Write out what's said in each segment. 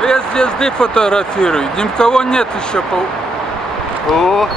Две звезды в никого нет еще. По... О,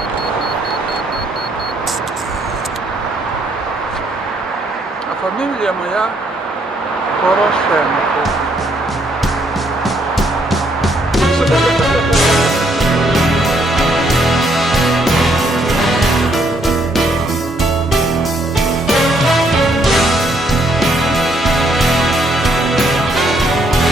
А фамилия моя Порошенко.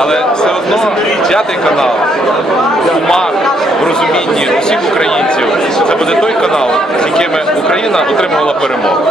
Але все одно п'ятий канал в умах, в розумінні усіх українців це буде той канал, з якими Україна отримувала перемогу.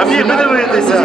А міг би дивитися.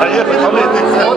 А я би дивитися.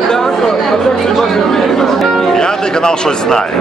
П'ятий канал щось знає.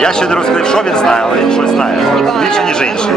Я ще не розкрив, що він знає, але він щось знає. Більше, ніж інший.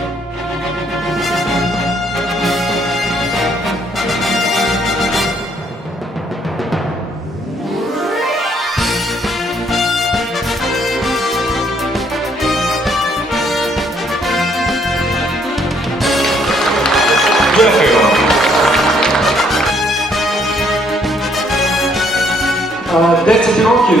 10 років,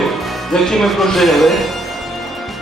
які ми прожили,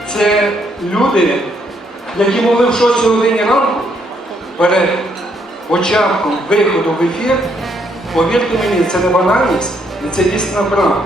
це люди, які могли в 6 годині ранку перед початком виходу в ефір, повірте мені, це не банальність, і це дійсно правда.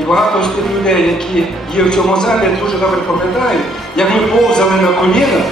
І багато з тих людей, які є в цьому залі, дуже добре пам'ятають, як ми повзали на колінах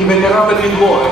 і витирали підлоги.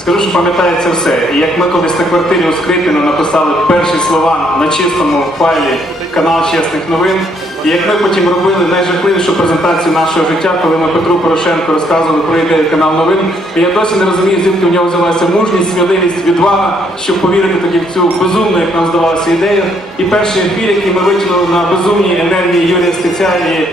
Скажу, що пам'ятаю це все. І як ми колись на квартирі у Скрипіно написали перші слова на чистому файлі канал чесних новин. І як ми потім робили найжахливішу презентацію нашого життя, коли ми Петру Порошенко розказували про ідею канал новин, і я досі не розумію, звідки в нього взялася мужність, сміливість, відвага, щоб повірити тоді в цю безумну, як нам здавалося, ідею. І перший ефір, який ми витягнули на безумній енергії Юрія Спеціалі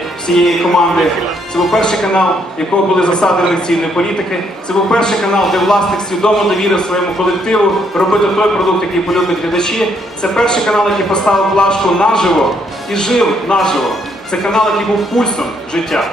всієї команди. Це був перший канал, якого були засади лекційної політики. Це був перший канал, де власник свідомо довірив своєму колективу робити той продукт, який полюбить глядачі. Це перший канал, який поставив плашку наживо і жив наживо. Це канал, який був пульсом життя.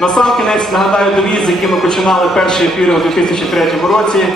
На сам кінець нагадаю довіз, з яким ми починали перші ефіри у 2003 році.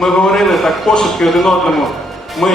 Ми говорили так пошепки один одному. Ми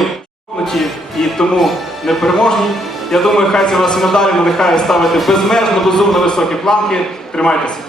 і тому непереможні. Я думаю, хай це вас і надалі надихає ставити безмежно, безумно високі планки. Тримайтеся.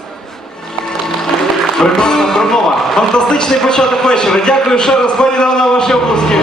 Прекрасна промова. Фантастичний початок вечора. Дякую ще раз, пані Дана, ваші обласки.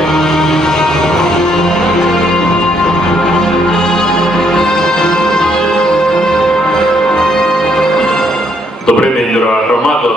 Добрий день, дорога громада,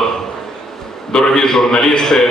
дорогі журналісти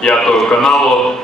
п'ятого каналу,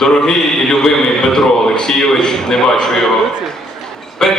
дорогий і любимий Петро Олексійович, не бачу його.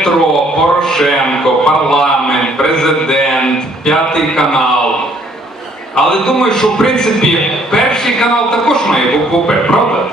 Петро, Порошенко, парламент, президент, п'ятий канал. Але думаю, що в принципі перший канал також має букву П, правда?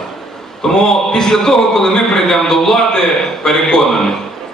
Тому після того, коли ми прийдемо до влади, переконаний,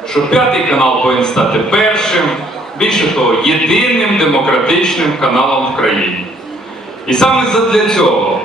що п'ятий канал повинен стати першим, більше того, єдиним демократичним каналом в країні. І саме задля цього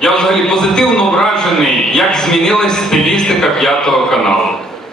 я взагалі позитивно вражений, як змінилась стилістика п'ятого каналу.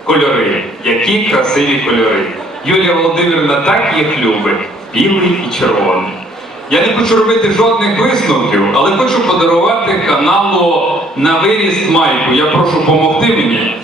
Кольори, які красиві кольори. Юлія Володимирівна так їх любить, білий і червоний. Я не хочу робити жодних висновків, але хочу подарувати каналу на виріст майку. Я прошу допомогти мені.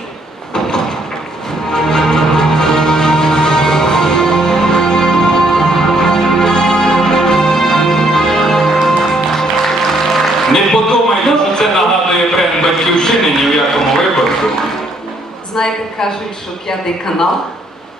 Кажуть, що п'ятий канал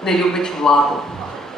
не любить владу.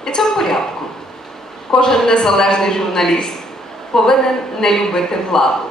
І це в порядку. Кожен незалежний журналіст повинен не любити владу,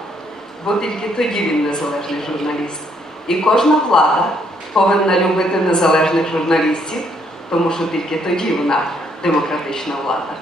бо тільки тоді він незалежний журналіст. І кожна влада повинна любити незалежних журналістів, тому що тільки тоді вона демократична влада.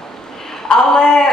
Але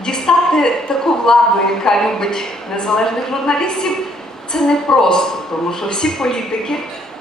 дістати таку владу, яка любить незалежних журналістів, це не просто, тому що всі політики,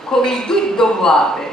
коли йдуть до влади,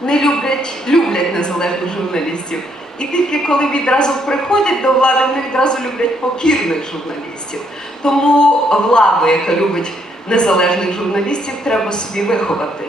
не люблять, люблять незалежних журналістів. І тільки коли відразу приходять до влади, вони відразу люблять покірних журналістів. Тому владу, яка любить незалежних журналістів, треба собі виховати.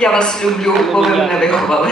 Я вас люблю, бо ви мене виховали.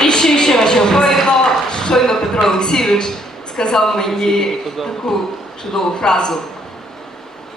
І ще, ще. Щойно, щойно Петро Олексійович сказав мені таку чудову фразу.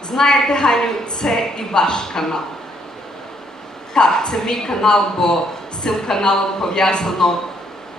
Знаєте, Ганю, це і ваш канал. Так, це мій канал, бо з цим каналом пов'язано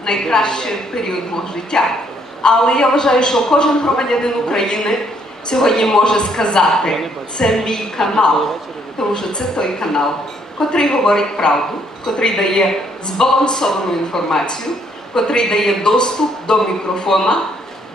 найкращий період мого життя. Але я вважаю, що кожен громадянин України сьогодні може сказати, це мій канал, тому що це той канал, котрий говорить правду, котрий дає збалансовану інформацію, котрий дає доступ до мікрофона,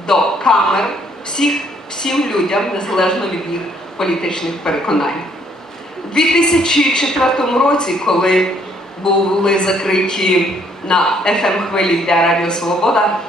до камер всіх, всім людям, незалежно від їх політичних переконань. У 2004 році, коли були закриті на fm хвилі для Радіо Свобода,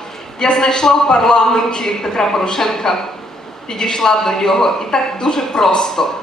я знайшла в парламенті Петра Порошенка, підійшла до нього і так дуже просто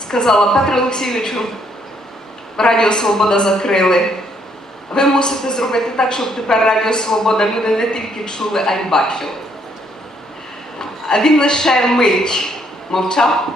сказала Петру Олексійовичу, Радіо Свобода закрили. Ви мусите зробити так, щоб тепер Радіо Свобода люди не тільки чули, а й бачили. А він лише мить мовчав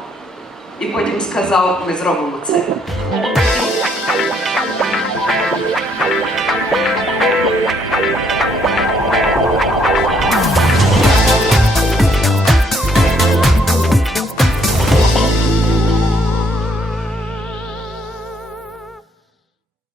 і потім сказав, ми зробимо це.